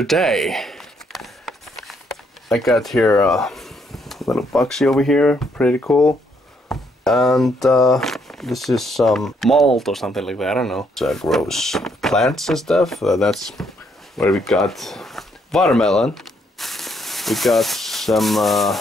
today. I got here a little boxy over here, pretty cool. And uh, this is some malt or something like that, I don't know. So grows plants and stuff. Uh, that's where we got watermelon. We got some, uh,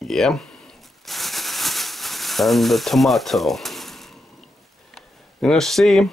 yeah, and the tomato. I'm gonna see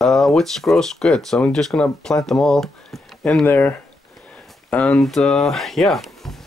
uh, which grows good. So I'm just gonna plant them all in there, and uh, yeah,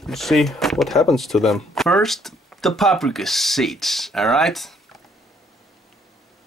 let's see what happens to them. First, the paprika seeds, alright?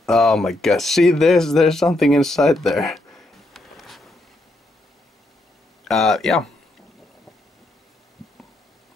Oh my god, see there's there's something inside there. Uh yeah.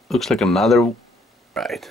Looks like another right.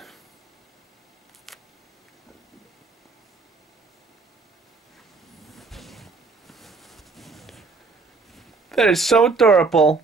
That is so adorable.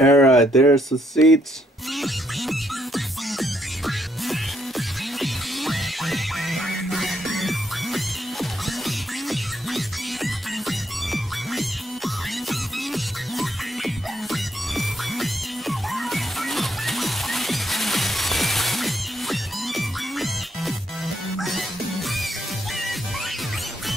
Alright, there's the seeds.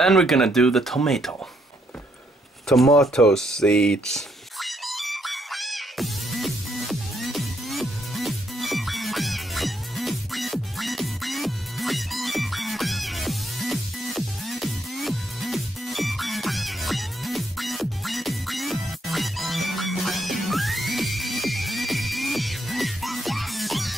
Then we're gonna do the tomato. Tomato seeds.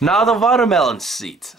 Now the watermelon seeds.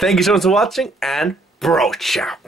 Thank you so much for watching and bro ciao.